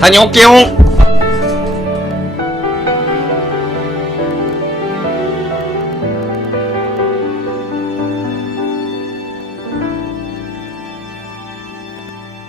다녀올게요.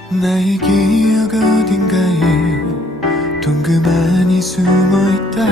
나의 기억 어딘가에 동그만히 숨어있다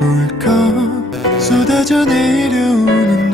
울컥 쏟아져 내려오는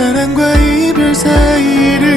사랑과 이별 사이를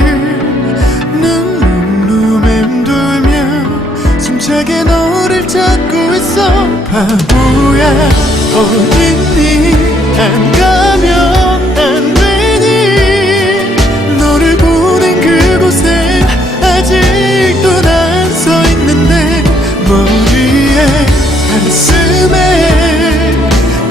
눈물로 맴돌며 숨차게 너를 찾고 있어 바보야 어딨니? 안가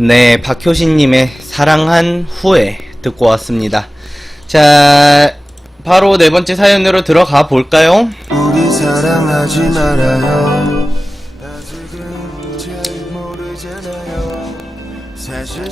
네, 박효신님의 사랑한 후에 듣고 왔습니다. 자, 바로 네 번째 사연으로 들어가 볼까요?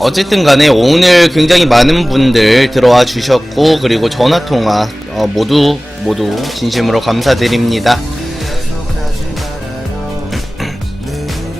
어쨌든 간에 오늘 굉장히 많은 분들 들어와 주셨고, 그리고 전화 통화, 어, 모두, 모두 진심으로 감사드립니다.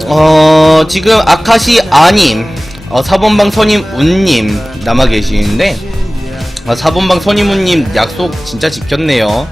어, 지금 아카시 아님, 어, 4번방 선임 운님 남아 계시는데, 어, 4번방 선임 운님 약속 진짜 지켰네요.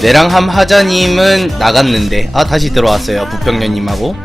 내랑 함 하자님은 나갔는데, 아, 다시 들어왔어요. 부평년님하고.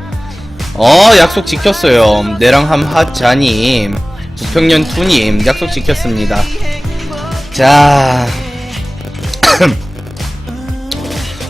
어, 약속 지켰어요. 내랑 함 하자님, 부평년 투님 약속 지켰습니다. 자,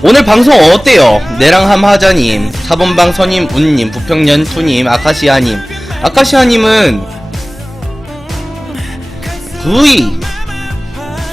오늘 방송 어때요? 내랑 함 하자님, 4번방 선임 운님, 부평년 투님, 아카시아님. 아카시아님은 거의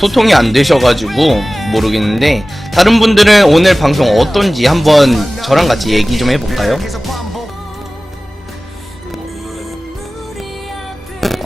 소통이 안 되셔가지고 모르겠는데 다른 분들은 오늘 방송 어떤지 한번 저랑 같이 얘기 좀 해볼까요?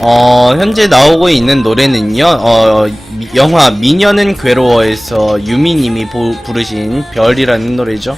어, 현재 나오고 있는 노래는요, 어, 미- 영화 미녀는 괴로워에서 유미님이 보- 부르신 별이라는 노래죠.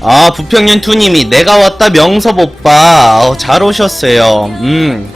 아, 부평년2님이 내가 왔다 명섭 오빠. 어, 잘 오셨어요. 음.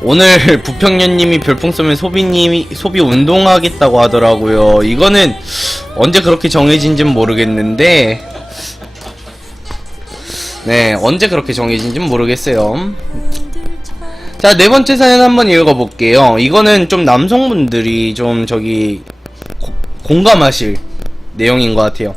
오늘 부평년님이 별풍 쏘면 소비님이, 소비 운동하겠다고 하더라고요. 이거는 언제 그렇게 정해진진 모르겠는데, 네, 언제 그렇게 정해진진 모르겠어요. 자, 네 번째 사연 한번 읽어볼게요. 이거는 좀 남성분들이 좀 저기 고- 공감하실 내용인 것 같아요.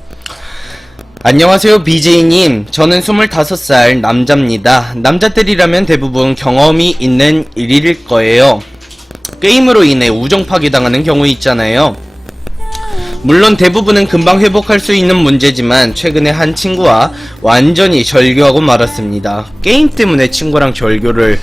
안녕하세요, BJ님. 저는 25살 남자입니다. 남자들이라면 대부분 경험이 있는 일일 거예요. 게임으로 인해 우정 파괴당하는 경우 있잖아요. 물론 대부분은 금방 회복할 수 있는 문제지만 최근에 한 친구와 완전히 절교하고 말았습니다. 게임 때문에 친구랑 절교를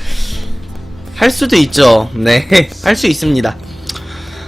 할 수도 있죠. 네, 할 수 있습니다.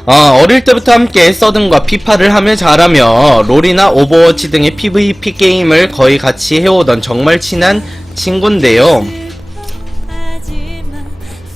어, 어릴 때부터 함께 서든과 피파를 하며 자라며 롤이나 오버워치 등의 PVP 게임을 거의 같이 해오던 정말 친한 친구인데요.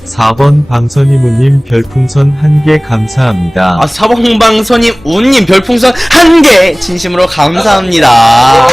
4번 방선이무님 별풍선 한개 감사합니다. 아, 사봉방선님, 우님 별풍선 한 개! 진심으로 감사합니다.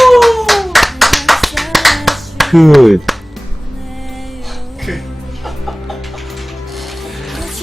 그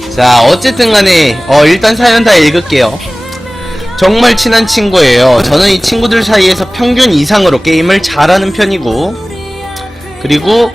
자, 어쨌든 간에, 어, 일단 사연 다 읽을게요. 정말 친한 친구예요. 저는 이 친구들 사이에서 평균 이상으로 게임을 잘하는 편이고, 그리고,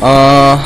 어,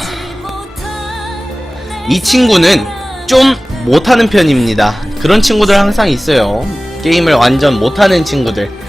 이 친구는 좀 못하는 편입니다. 그런 친구들 항상 있어요. 게임을 완전 못하는 친구들.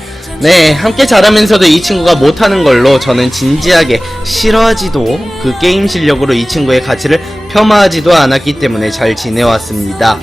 네, 함께 자라면서도 이 친구가 못하는 걸로 저는 진지하게 싫어하지도 그 게임 실력으로 이 친구의 가치를 폄하하지도 않았기 때문에 잘 지내왔습니다.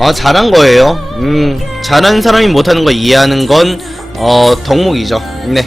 아, 잘한 거예요. 음, 잘하는 사람이 못하는 거 이해하는 건, 어, 덕목이죠. 네.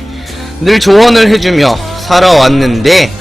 늘 조언을 해주며 살아왔는데,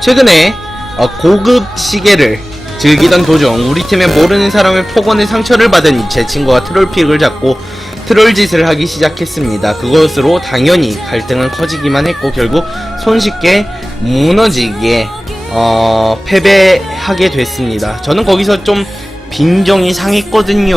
최근에 어, 고급 시계를 즐기던 도중 우리 팀의 모르는 사람의 폭언의 상처를 받은 제 친구가 트롤픽을 잡고 트롤 짓을 하기 시작했습니다. 그것으로 당연히 갈등은 커지기만 했고 결국 손쉽게 무너지게 어, 패배하게 됐습니다. 저는 거기서 좀 빈정이 상했거든요.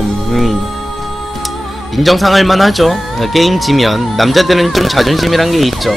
음. 인정 상할 만하죠. 어, 게임 지면 남자들은 좀 자존심이란 게 있죠.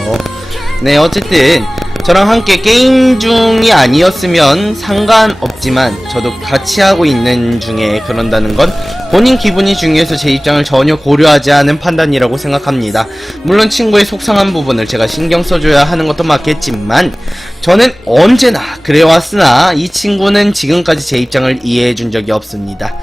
네, 어쨌든 저랑 함께 게임 중이 아니었으면 상관없지만 저도 같이 하고 있는 중에 그런다는 건 본인 기분이 중요해서 제 입장을 전혀 고려하지 않은 판단이라고 생각합니다. 물론 친구의 속상한 부분을 제가 신경 써줘야 하는 것도 맞겠지만 저는 언제나 그래왔으나 이 친구는 지금까지 제 입장을 이해해 준 적이 없습니다.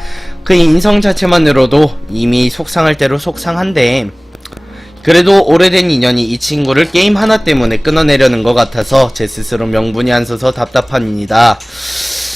그 인성 자체만으로도 이미 속상할 대로 속상한데 그래도 오래된 인연이 이 친구를 게임 하나 때문에 끊어내려는 것 같아서 제 스스로 명분이 안 서서 답답합니다.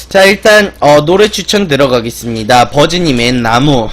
자 일단 어, 노래 추천 들어가겠습니다. 버즈님의 나무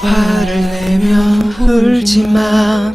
화를 내며 울지마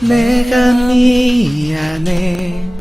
내가 미안해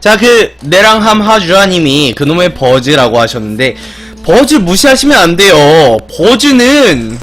자 그 내랑함 하주아님이 그놈의 버즈라고 하셨는데 버즈 무시하시면 안 돼요. 버즈는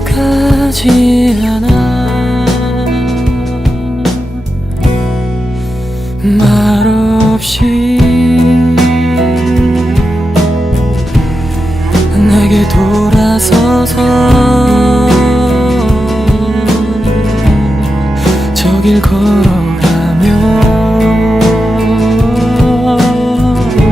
익숙하지 않아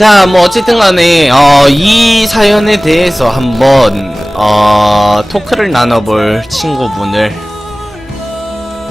자, 뭐 어쨌든 간에 어, 이 사연에 대해서 한번 어, 토크를 나눠볼 친구분을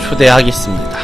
초대하겠습니다.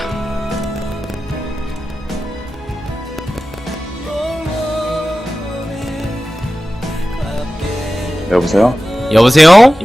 여보세요? 여보세요?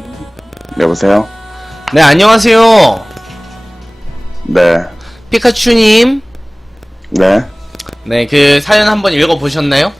여보세요? 네, 안녕하세요. 네, 피카츄님. 네, 네, 그 사연 한번 읽어보셨나요?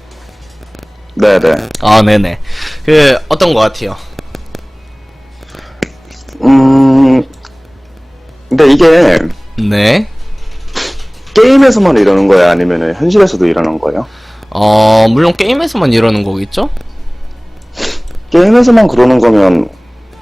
네, 네. 아, 네네. 그 어떤 것 같아요? 음, 근데 이게 네. 게임에서만 이러는 거예요? 아니면 현실에서도 이러는 거예요? 어, 물론 게임에서만 이러는 거겠죠? 게임에서만 그러는 거면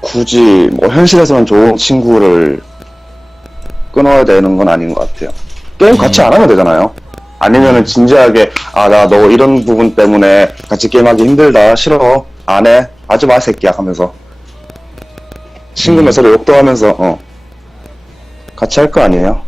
굳이 뭐 현실에서는 좋은 친구를 끊어야 되는 건 아닌 것 같아요. 게임 같이 안 하면 되잖아요. 아니면은 진지하게 아 나 너 이런 부분 때문에 같이 게임하기 힘들다 싫어 안해 하지 마 새끼야 하면서 친구면 서로 욕도 하면서 어 같이 할 거 아니에요?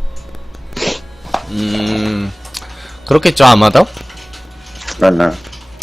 음, 그렇겠죠, 아마도? 네, 네.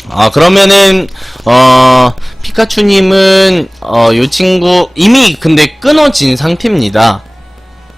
아, 그러면은, 어, 피카츄님은, 어, 요 친구, 이미 근데 끊어진 상태입니다.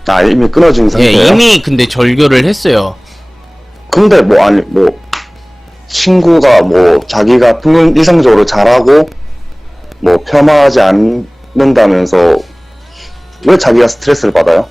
아 이미 끊어진 예, 상태예요? 이미 근데 절교를 했어요. 근데 뭐 아니 뭐 친구가 뭐 자기가 평균 이상적으로 잘하고 뭐 폄하하지 않는다면서 왜 자기가 스트레스를 받아요?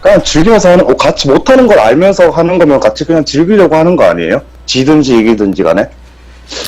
그냥 즐기면서 하는 어, 같이 못하는 걸 알면서 하는 거면 같이 그냥 즐기려고 하는 거 아니에요? 지든지 이기든지 간에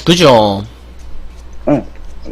그죠? 응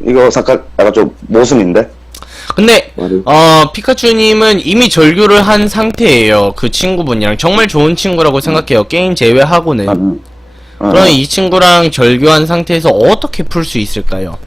이거 잠깐 약간 좀 모순인데 근데? 어, 피카츄님은 이미 절교를 한 상태예요. 그 친구분이랑. 정말 좋은 친구라고 생각해요. 게임 제외하고는. 아, 음. 어, 그럼 이 친구랑 절교한 상태에서 어떻게 풀 수 있을까요?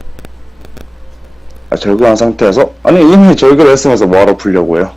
아, 절교한 상태에서 아니 이미 절교를 했으면서 뭐하러 풀려고 해요?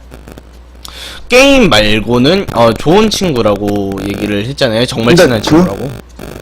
게임 말고는 어, 좋은 친구라고 얘기를 했잖아요. 정말 근데 친한 그- 친구라고.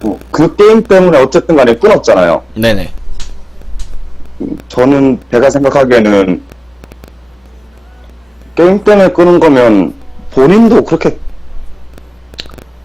어, 그 게임 때문에 어쨌든 간에 끊었잖아요. 네네. 저는 제가 생각하기에는 게임 때문에 끄는 거면 본인도 그렇게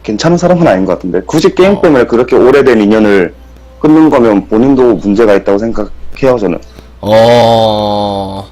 괜찮은 사람은 아닌 것 같은데 굳이 게임 어. 때문에 그렇게 오래된 인연을 끊는 거면 본인도 문제가 있다고 생각해요 저는 어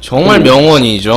정말 음. 명언이죠.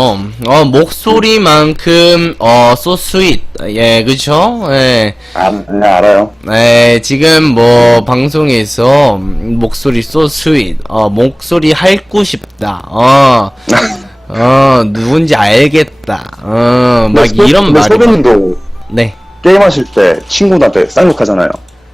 어 목소리만큼 어 so sweet. 예 그쵸? 예. 아, 네, 알아요 네, 지금 뭐 방송에서 목소리 so sweet. 어 목소리 핥고 싶다. 어. 어 누군지 알겠다. 어막 근데 이런 근데 말이 막- 소빈님도 네. 게임하실 때 친구들한테 쌍욕하잖아요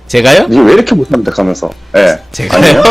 제가요? 니왜 이렇게 못하는데 하면서 예 제가요? 아니에요?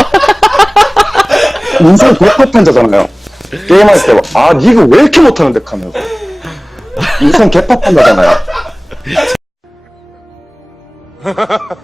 인생 개파판자잖아요 게임할 때아 니가 왜 이렇게 못하는데 하면서 인생 개파판자잖아요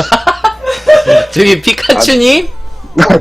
저기 피카츄님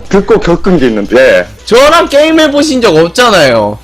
듣고 겪은 게 있는데 저랑 게임 해보신 적 없잖아요.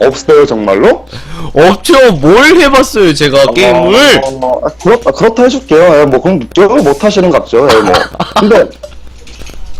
없어요 정말로? 없죠. 뭘 해봤어요, 제가 게임을. 어, 아, 그렇다 그렇다 해줄게요. 예, 뭐 그럼 저거 못 하시는 갑죠. 예, 뭐. 근데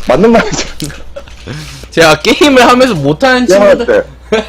맞는 말이죠. 제가 게임을 하면서 못하는 친구들. 때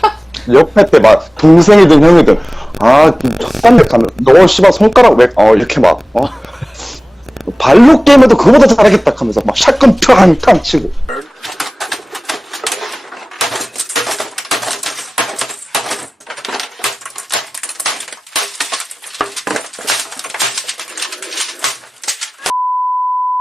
옆에 때 막 동생이든 형이든 아 첫단내 가면 너 씨발 손가락 왜 어 이렇게 막 어? 발로 게임해도 그거보다 잘하겠다 하면서 막 샷건 탕탕 치고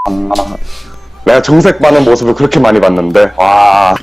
아, 내가 정색 받는 모습을 그렇게 많이 봤는데 와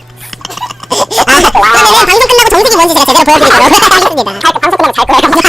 그러면 방송 끝나고 정색이 뭔지 제가 제대로 보여드리도록 하겠습니다. 방송 끝나고 잘 거예요.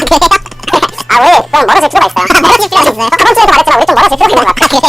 아 왜? 그럼 멀어질 필요가 있어요. 멀어질 필요가 있어요. 저번 주에도 말했지만 왜좀 멀어질 필요가 있는 것 같아요.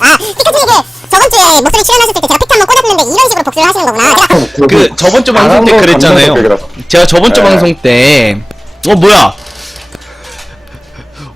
아 피카츄에게 저번 주에 목소리 출연하셨을 때 제가 팩트 한번 꽂았는데 이런 식으로 복수를 하시는 거구나. 제가 그 저번 주 방송 때 그랬잖아요. 제가 저번 주 네. 방송 때, 어 뭐야?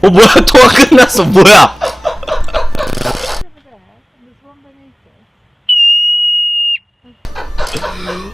어 뭐야? 통화 끝났어. 뭐야?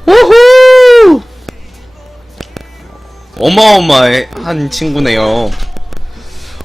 오호! 어마어마한 친구네요.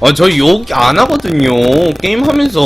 아, 저 욕 안 하거든요. 게임하면서.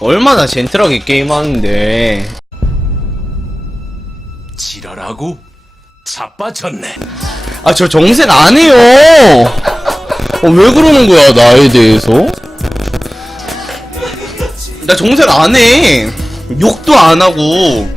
얼마나 젠틀하게 게임하는데. 지랄하고 자빠졌네. 아, 저 정색 안 해요! 어, 왜 그러는 거야, 나에 대해서? 나 정색 안 해! 욕도 안 하고.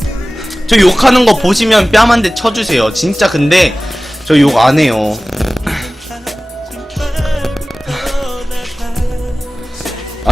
저 욕하는 거 보시면 뺨 한 대 쳐주세요. 진짜 근데, 저 욕 안 해요.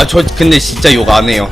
아, 저 근데 진짜 욕 안 해요.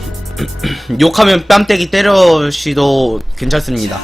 욕하면 뺨때기 때려시도 괜찮습니다.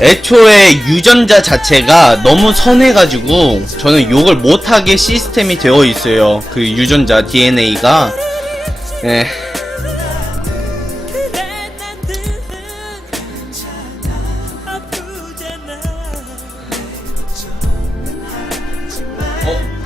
애초에 유전자 자체가 너무 선해가지고 저는 욕을 못하게 시스템이 되어 있어요. 그 유전자 DNA가. 예.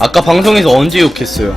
아까 방송에서 언제 욕했어요?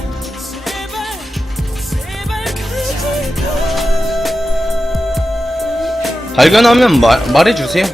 발견하면 말, 말해주세요.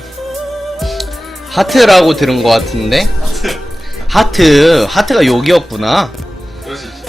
하트라고 들은 것 같은데? 하트, 하트가 욕이었구나.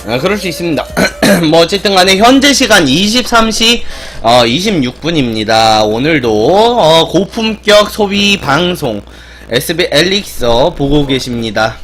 아, 그럴 수 있습니다. 뭐, 어쨌든 간에, 현재 시간 23시, 어, 26분입니다. 오늘도, 어, 고품격 소비 방송, SB 엘릭서 보고 계십니다.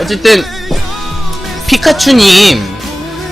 어쨌든, 피카츄님,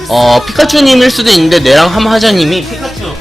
어, 피카츄님일 수도 있는데, 내랑 함하자님이, 피카츄.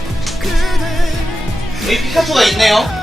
여기 피카츄가 있네요.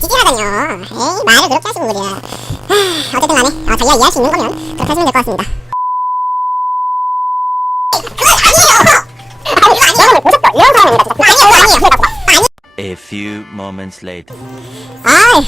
찌질하다뇨 에이 말을 그렇게 하시고 그래요 하, 어쨌든 간에 어, 자기가 이해할 수 있는 거면 그렇게 하시면 될 것 같습니다 진짜 아니에요 그거 그러니까 아니 A few moments later. 아이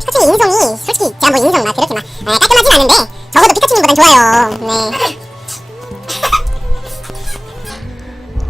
피카츄의 인성이 솔직히 제가 뭐 인성 막 그렇게 막 아, 깔끔하진 않은데 적어도 피카츄님보단 좋아요 네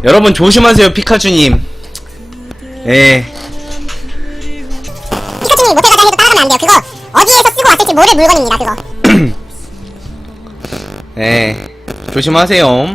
여러분 조심하세요 피카츄님. 예. 피카츄님이 못해가자 해도 따라가면 안 돼요 그거 어디에서 쓰고 왔을지 모를 물건입니다 그거 예. 조심하세요.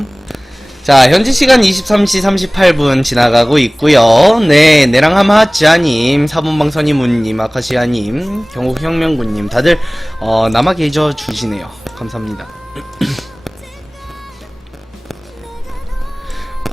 자, 현지 시간 23시 38분 지나가고 있고요. 네, 내랑 하마하치아님, 사본방선이문님, 아카시아님, 경국혁명군님, 다들 어, 남아 계셔 주시네요. 감사합니다.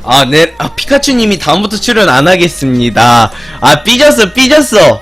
아, 네, 아, 피카츄님이 다음부터 출연 안 하겠습니다. 아, 삐졌어, 삐졌어.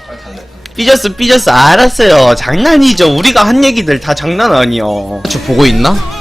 삐졌어, 삐졌어. 알았어요. 장난이죠. 우리가 한 얘기들 다 장난 아니요. 저 보고 있나?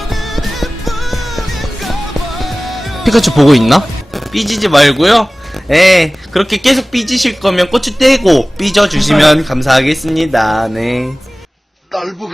피카츄 보고 있나? 삐지지 말고요. 예, 그렇게 계속 삐지실 거면 고추 떼고 삐져주시면 감사하겠습니다. 네. 날 보고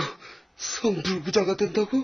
성불구자가 된다고?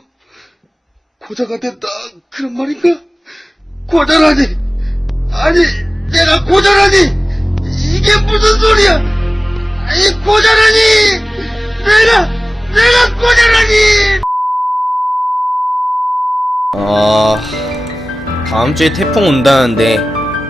고자가 된다 그런 말인가? 고자라니 아니 내가 고자라니 이게 무슨 소리야 아니 고자라니 내가 내가 고자라니 어, 다음 주에 태풍 온다는데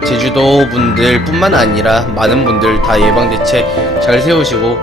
제주도 분들 뿐만 아니라 많은 분들 다 예방 대책 잘 세우시고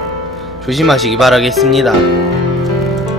조심하시기 바라겠습니다.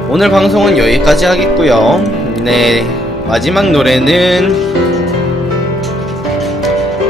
오늘 방송은 여기까지 하겠고요. 네, 마지막 노래는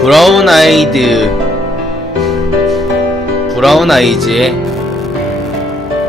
브라운 아이드 브라운 아이즈의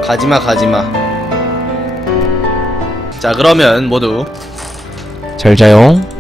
가지마 가지마 자 그러면 모두 잘 자요